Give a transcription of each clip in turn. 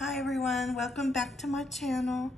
Hi everyone, welcome back to my channel.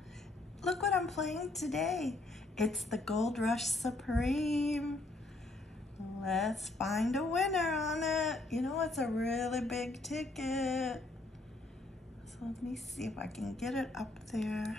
Look what I'm playing today. It's the Gold Rush Supreme. Let's find a winner on it. You know, it's a really big ticket. So let me see if I can get it up there.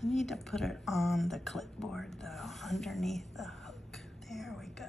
I need to put it on the clipboard though, underneath the hook. There we go.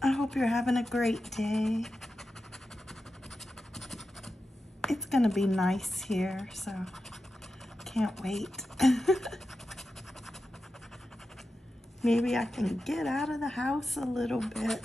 I hope you're having a great day. It's gonna be nice here, so can't wait. Maybe I can get out of the house a little bit.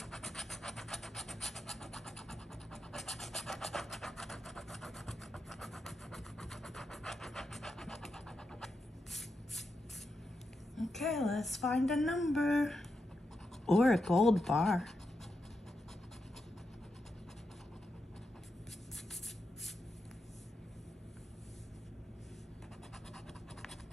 Okay, let's find a number or a gold bar.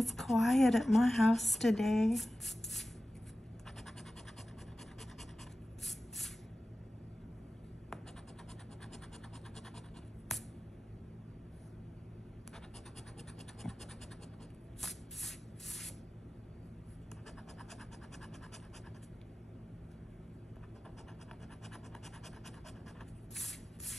It's quiet at my house today.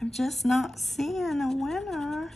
I'm just not seeing a winner.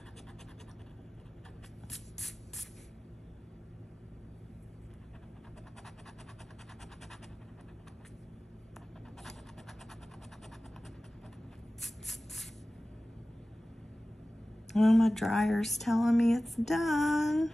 Well, my dryer's telling me it's done.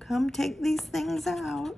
Come take these things out.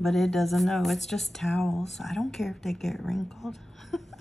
But it doesn't know, it's just towels. I don't care if they get wrinkled.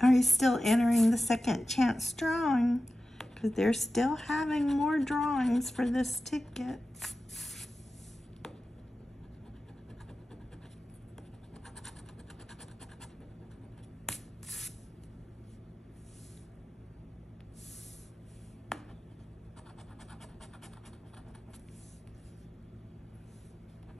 Are you still entering the second chance drawing? Because they're still having more drawings for this ticket.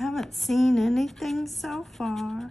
Haven't seen anything so far.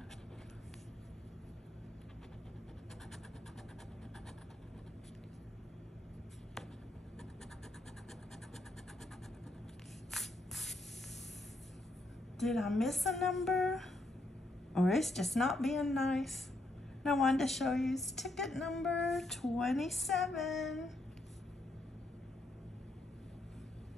Did I miss a number? Or it's just not being nice? I wanted to show you ticket number 27.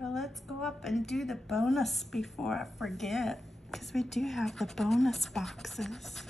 But let's go up and do the bonus before I forget, because we do have the bonus boxes.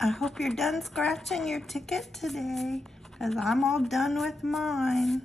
I hope you're done scratching your ticket today because I'm all done with mine.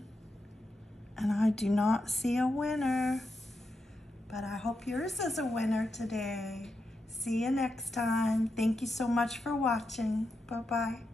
And I do not see a winner. But I hope yours is a winner today. See you next time. Thank you so much for watching. Bye-bye.